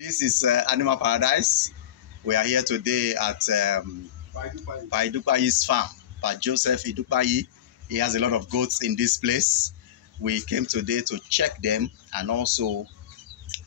This is uh, Animal Paradise. We are here today at um, Idupayi's farm. By Joseph Idupayi. He has a lot of goats in this place. We came today to check them and also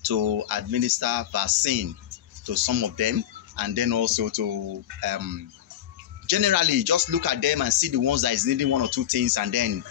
to administer vaccine to some of them and then also to um, generally just look at them and see the ones that is needing one or two things and then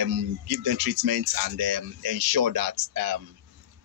um, give them treatment and um, ensure that um,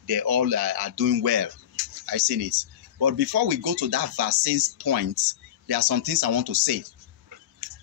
they all uh, are doing well. I seen it. But before we go to that vaccines point, there are some things I want to say.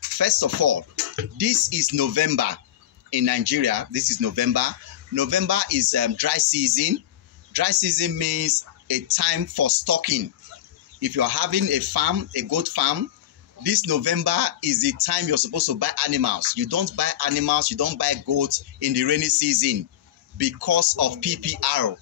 First of all, this is November in Nigeria. This is November. November is um, dry season. Dry season means a time for stocking. If you're having a farm, a goat farm, this November is the time you're supposed to buy animals. You don't buy animals, you don't buy goats in the rainy season because of PPR.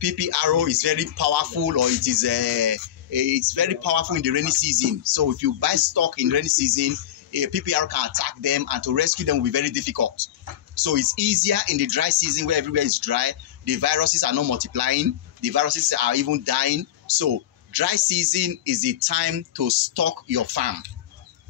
PPR is very powerful or it is a, it's very powerful in the rainy season. So if you buy stock in rainy season, a PPR can attack them and to rescue them will be very difficult. So it's easier in the dry season where everywhere is dry. The viruses are not multiplying. The viruses are even dying. So dry season is the time to stock your farm.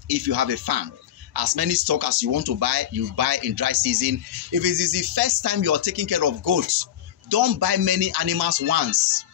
If you have a farm, as many stock as you want to buy, you buy in dry season. If it is the first time you are taking care of goats, don't buy many animals once.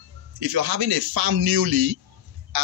If you're having a farm newly,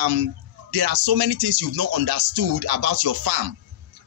um, there are so many things you've not understood about your farm.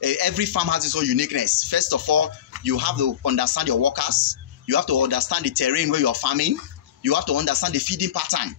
Uh, every farm has its own uniqueness. First of all, you have to understand your workers. You have to understand the terrain where you're farming. You have to understand the feeding pattern.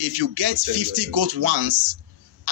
If you get 50 goats once,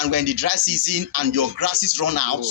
and when the dry season and your grasses run out,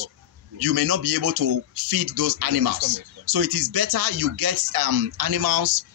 you may not be able to feed those animals. So it is better you get um, animals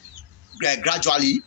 gradually.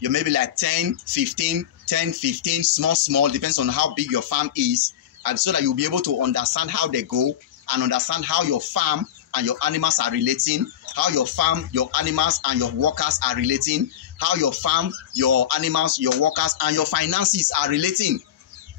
You maybe like 10, 15, 10, 15, small, small, depends on how big your farm is, and so that you'll be able to understand how they go and understand how your farm and your animals are relating, how your farm, your animals, and your workers are relating, how your farm, your animals, your workers, and your finances are relating.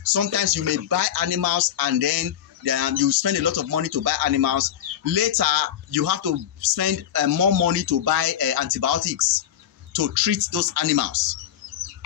Sometimes you may buy animals and then um, you spend a lot of money to buy animals. Later, you have to spend uh, more money to buy uh, antibiotics to treat those animals.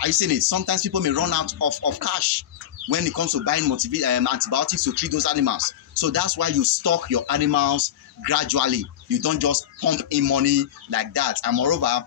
Are you seeing it? Sometimes people may run out of, of cash when it comes to buying um, antibiotics to treat those animals. So that's why you stock your animals gradually. You don't just pump in money like that. And moreover,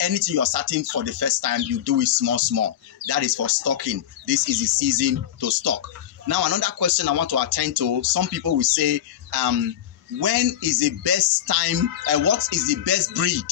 anything you're starting for the first time, you do it small, small. That is for stocking. This is the season to stock. Now, another question I want to attend to some people will say, um, when is the best time, uh, what is the best breed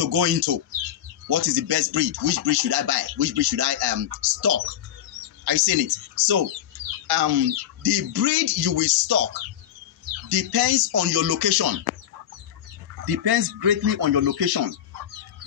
to go into? What is the best breed? Which breed should I buy? Which breed should I um, stock? You seeing it? So, um, the breed you will stock depends on your location. Depends greatly on your location.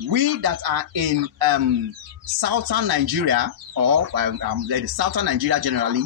We that are in um, southern Nigeria or um, um, the southern Nigeria generally,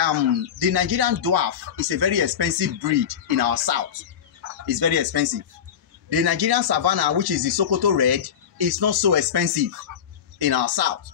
um, the Nigerian dwarf is a very expensive breed in our south. It's very expensive. The Nigerian savannah, which is the Sokoto red, is not so expensive in our south.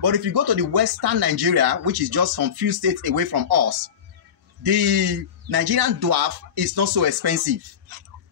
But if you go to the western Nigeria, which is just some few states away from us, the Nigerian dwarf is not so expensive.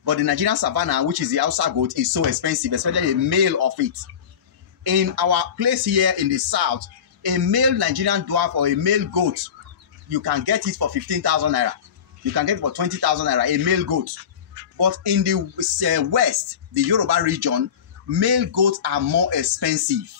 But the Nigerian savannah, which is the Hausa goat, is so expensive, especially the male of it. In our place here in the south, a male Nigerian dwarf or a male goat, you can get it for 15,000 naira. You can get it for 20,000 naira, a male goat. But in the uh, west, the Yoruba region, male goats are more expensive.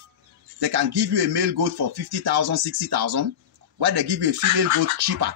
They can give you a male goat for 50,000, 60,000, while they give you a female goat cheaper.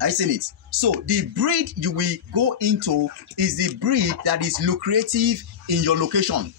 I seen it. So the breed you will go into is the breed that is lucrative in your location.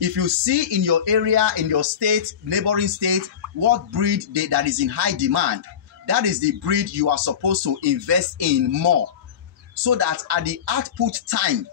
If you see in your area, in your state, neighboring state, what breed they, that is in high demand, that is the breed you are supposed to invest in more. So that at the output time,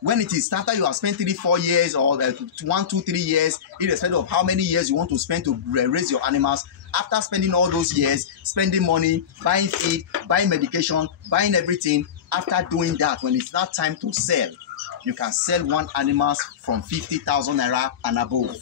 when it is after you have spent three, four years or uh, one, two, three years, irrespective of how many years you want to spend to raise your animals, after spending all those years, spending money, buying feed, buying medication, buying everything, after doing that, when it's not time to sell, you can sell one animal from 50,000 naira and above.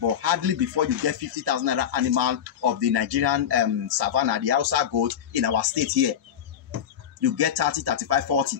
But hardly before you get 50,000 naira animal of the Nigerian um, savannah, the Hausa goat in our state here, you get 30, 35, 40.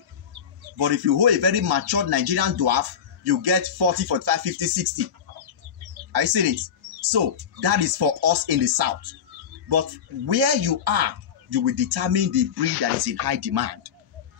But if you hold a very matured Nigerian dwarf, you get 40, 45, 50, 60. I see it. So that is for us in the south. But where you are, you will determine the breed that is in high demand.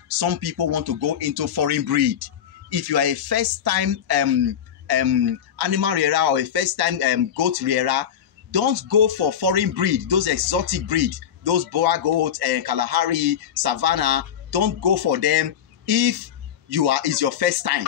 Some people want to go into foreign breed. If you are a first time um, um, animal rearer or a first time um, goat rearer, don't go for foreign breed, those exotic breed, those boer goats and Kalahari, Savannah. Don't go for them if you are is your first time.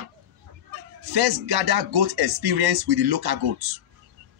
First, gather goat experience with the local goats.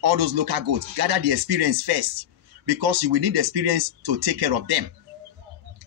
All those local goats, gather the experience first because you will need experience to take care of them.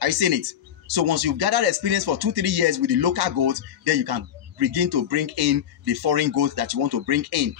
Are you seeing it? So once you've gathered experience for two, three years with the local goats, then you can begin to bring in the foreign goats that you want to bring in.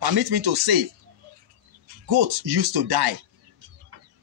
Permit me to say, goats used to die.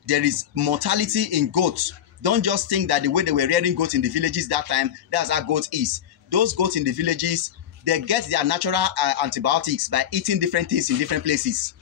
There is mortality in goats. Don't just think that the way they were rearing goats in the villages that time, that's how goats is. Those goats in the villages, they get their natural uh, antibiotics by eating different things in different places.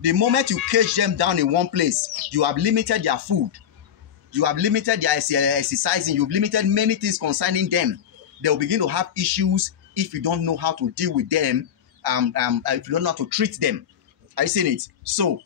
The moment you cage them down in one place, you have limited their food. You have limited their exercising. You've limited many things concerning them. They will begin to have issues if you don't know how to deal with them. Um, um, uh, if you don't know how to treat them. Are you seeing it? So,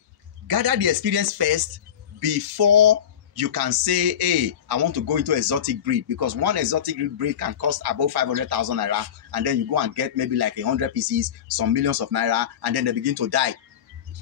gather the experience first before you can say, hey, I want to go into exotic breed because one exotic breed can cost about 500,000 naira and then you go and get maybe like a 100 pieces, some millions of naira, and then they begin to die.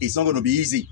It's not going to be easy.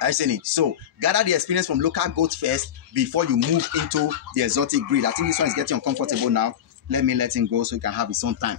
I seen it. So gather the experience from local goats first before you move into the exotic breed. I think this one is getting uncomfortable now. Let me let him go so he can have his own time.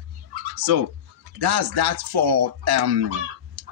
So that's that for um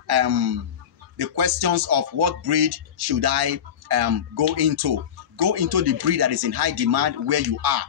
um the questions of what breed should I um go into. Go into the breed that is in high demand where you are.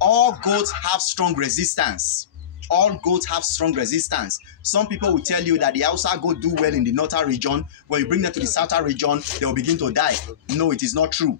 All goats have strong resistance all goats have strong resistance. Some people will tell you that the Hausa goat do well in the northern region. When you bring them to the southern region, they will begin to die. No, it is not true.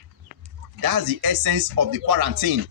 That's the essence of the quarantine.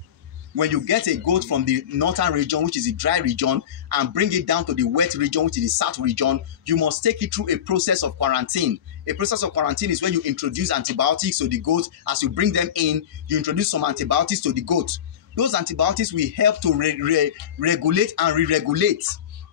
When you get a goat from the northern region, which is the dry region, and bring it down to the wet region, which is the south region, you must take it through a process of quarantine. A process of quarantine is when you introduce antibiotics to the goat. As you bring them in, you introduce some antibiotics to the goat those antibiotics will help to re re regulate and re-regulate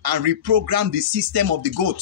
and reprogram the system of the goat.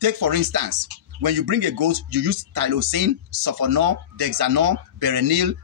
Take for instance, when you bring a goat, you use tylosin, sulfonol, dexanol, berenil,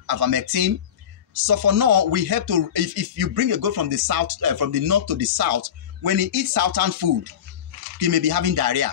ivermectin. now, we have to if, if you bring a goat from the south, uh, from the north to the south, when he eats southern food, he may be having diarrhea.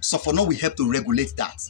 So for now, we have to regulate that.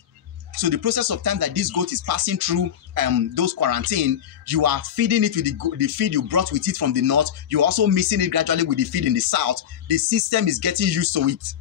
So the process of time that this goat is passing through um, those quarantine, you are feeding it with the, the feed you brought with it from the north. You're also mixing it gradually with the feed in the south. The system is getting used to it.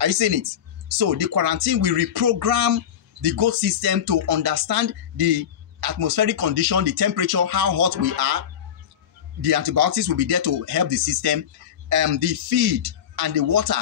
Are you seeing it? So the quarantine will reprogram the goat system to understand the atmospheric condition, the temperature, how hot we are. The antibiotics will be there to help the system. Um, the feed and the water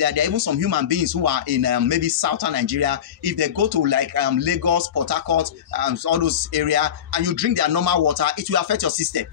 there, there are even some human beings who are in um, maybe southern Nigeria. If they go to like um, Lagos, Port Harcourt, um, all those area, and you drink their normal water, it will affect your system.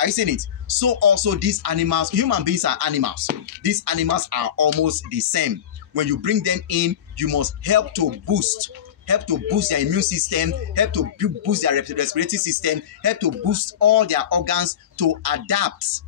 Are you seeing it? So also these animals, human beings are animals. These animals are almost the same. When you bring them in, you must help to boost help to boost their immune system, help to boost their respiratory system, help to boost all their organs to adapt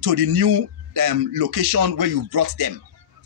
to the new um, location where you brought them.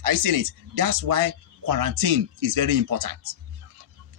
Are you seeing it? That's why quarantine is very important.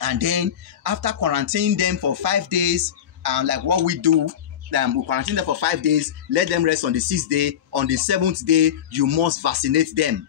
And then after quarantining them for five days, um, like what we do, um, we quarantine them for five days, let them rest on the sixth day. On the seventh day, you must vaccinate them.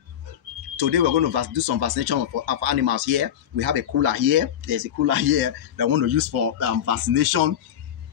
Today we're going to do some vaccination of, of animals here. We have a cooler here. There's a cooler here that I want to use for um, vaccination.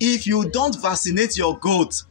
If you don't vaccinate your goat,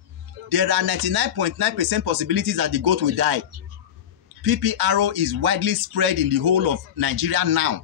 there are 99.9% possibilities that the goat will die. PPRO is widely spread in the whole of Nigeria now.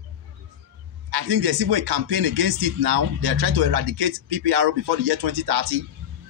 I think there's even a campaign against it now. They are trying to eradicate PPRO before the year 2030.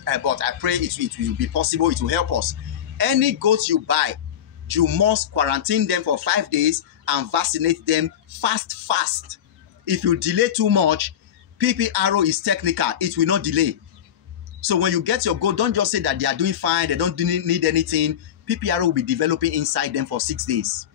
Uh, but I pray it, it will be possible. It will help us. Any goat you buy, you must quarantine them for five days and vaccinate them fast, fast. If you delay too much, PPRO is technical. It will not delay. So when you get your goat, don't just say that they are doing fine, they don't need anything. PPRO will be developing inside them for six days.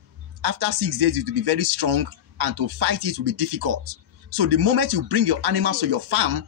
After six days, it will be very strong, and to fight it will be difficult. So the moment you bring your animals to your farm,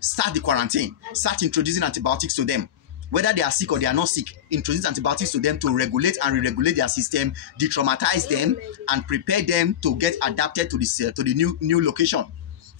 start the quarantine, start introducing antibiotics to them. Whether they are sick or they are not sick, introduce antibiotics to them to regulate and re-regulate their system, de-traumatize them, and prepare them to get adapted to this uh, to the new new location.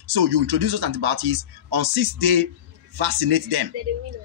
So you introduce those antibiotics on sixth day, vaccinate them.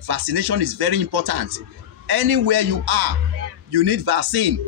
Vaccination is very important. Anywhere you are, you need vaccine.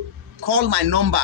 Call my number.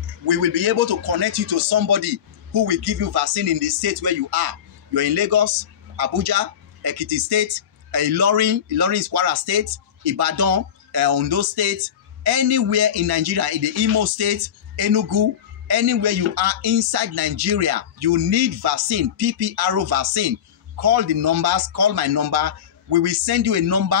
We will be able to connect you to somebody who will give you vaccine in the state where you are. You're in Lagos, Abuja, Ekiti State, Ilorin, Ilorin is Kwara State, Ibadan, uh, Ondo State, anywhere in Nigeria, in the Imo State, Enugu, anywhere you are inside Nigeria, you need vaccine, PPRO vaccine. Call the numbers, call my number. We will send you a number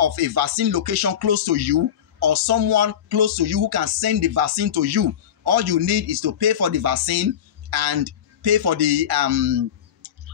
of a vaccine location close to you or someone close to you who can send the vaccine to you. All you need is to pay for the vaccine and pay for the um,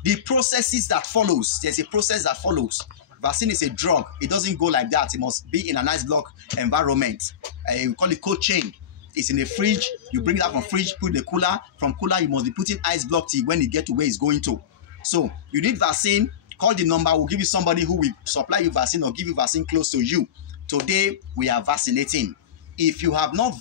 the processes that follows. There's a process that follows. Vaccine is a drug. It doesn't go like that. It must be in a nice block environment. Uh, we call it cold chain. It's in the fridge. You bring it out from fridge, put the cooler. From cooler, you must be putting ice block tea when it get to where it's going to. So you need vaccine. Call the number. We'll give you somebody who will supply you vaccine or give you vaccine close to you. Today we are vaccinating. If you have not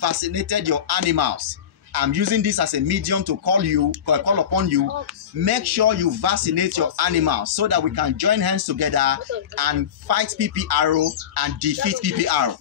vaccinated your animals, I'm using this as a medium to call you, call upon you. Make sure you vaccinate your animals so that we can join hands together and fight PPRO and defeat PPR.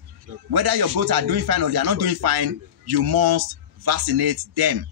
Whether your goats are doing fine or they are not doing fine, you must vaccinate them.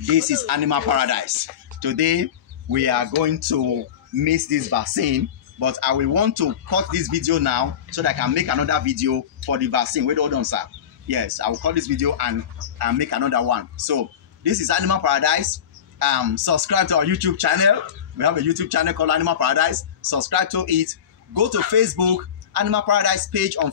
This is Animal Paradise. Today, we are going to miss this vaccine, but I will want to cut this video now so that I can make another video for the vaccine. Wait, hold on, sir. Yes, I will cut this video and, and make another one. So, this is Animal Paradise. Um, subscribe to our YouTube channel. We have a YouTube channel called Animal Paradise. Subscribe to it. Go to Facebook, Animal Paradise page on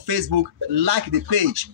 Facebook. Like the page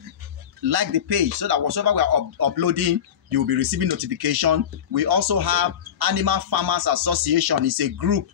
like the page so that whatever we are up uploading you will be receiving notification we also have animal farmers association it's a group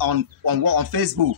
on on on facebook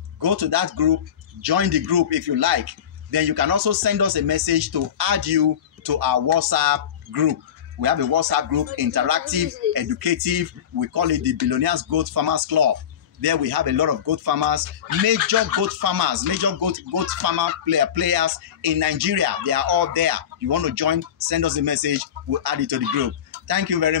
go to that group join the group if you like then you can also send us a message to add you to our whatsapp group we have a whatsapp group interactive educative we call it the billionaires goat farmers club There we have a lot of goat farmers, major goat farmers, major goat goat farmer player players in Nigeria. They are all there. You want to join? Send us a message. We'll add it to the group. Thank you very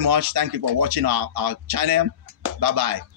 much. Thank you for watching our, our channel. Bye bye.